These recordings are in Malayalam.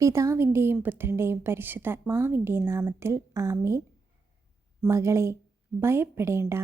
പിതാവിന്റെയും പുത്രന്റെയും പരിശുദ്ധാത്മാവിന്റെയും നാമത്തിൽ ആമീൻ. മകളെ ഭയപ്പെടേണ്ട.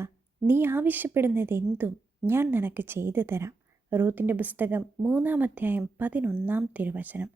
നീ ആവശ്യപ്പെടുന്നത് എന്തും ഞാൻ നിനക്ക് ചെയ്തു തരാം. റൂത്തിന്റെ പുസ്തകം മൂന്നാം അധ്യായം പതിനൊന്നാം തിരുവചനം.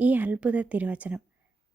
ഈ അത്ഭുത തിരുവചനം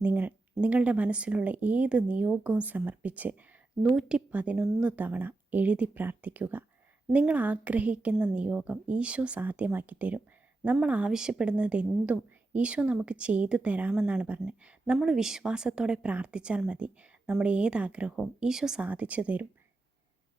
നിങ്ങൾ നിങ്ങളുടെ മനസ്സിലുള്ള ഏത് നിയോഗവും സമർപ്പിച്ച് നൂറ്റി പതിനൊന്ന് തവണ എഴുതി പ്രാർത്ഥിക്കുക. നിങ്ങൾ ആഗ്രഹിക്കുന്ന നിയോഗം ഈശോ സാധ്യമാക്കി തരും നമ്മൾ ആവശ്യപ്പെടുന്നത് എന്തും ഈശോ നമുക്ക് ചെയ്തു തരാമെന്നാണ് പറഞ്ഞത്. നമ്മൾ വിശ്വാസത്തോടെ പ്രാർത്ഥിച്ചാൽ മതി. നമ്മുടെ ഏതാഗ്രഹവും ഈശോ സാധിച്ചു തരും.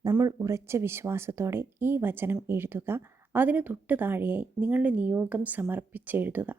നമ്മൾ ഉറച്ച വിശ്വാസത്തോടെ ഈ വചനം എഴുതുക. അതിന് തൊട്ട് താഴെയായി നിങ്ങളുടെ നിയോഗം സമർപ്പിച്ചെഴുതുക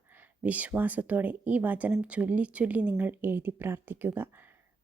വിശ്വാസത്തോടെ ഈ വചനം ചൊല്ലി ചൊല്ലി നിങ്ങൾ എഴുതി പ്രാർത്ഥിക്കുക.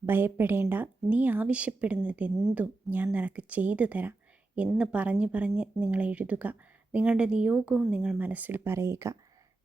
ഭയപ്പെടേണ്ട. നീ ആവശ്യപ്പെടുന്നത് എന്തും ഞാൻ നിനക്ക് ചെയ്തു തരാം എന്ന് പറഞ്ഞ് പറഞ്ഞ് നിങ്ങൾ എഴുതുക. നിങ്ങളുടെ നിയോഗവും നിങ്ങൾ മനസ്സിൽ പറയുക.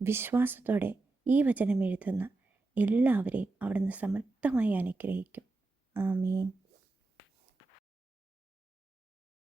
വിശ്വാസത്തോടെ ഈ വചനം എഴുതുന്ന എല്ലാവരെയും അവിടുന്ന് സമർത്ഥമായി അനുഗ്രഹിക്കും. ആമീൻ.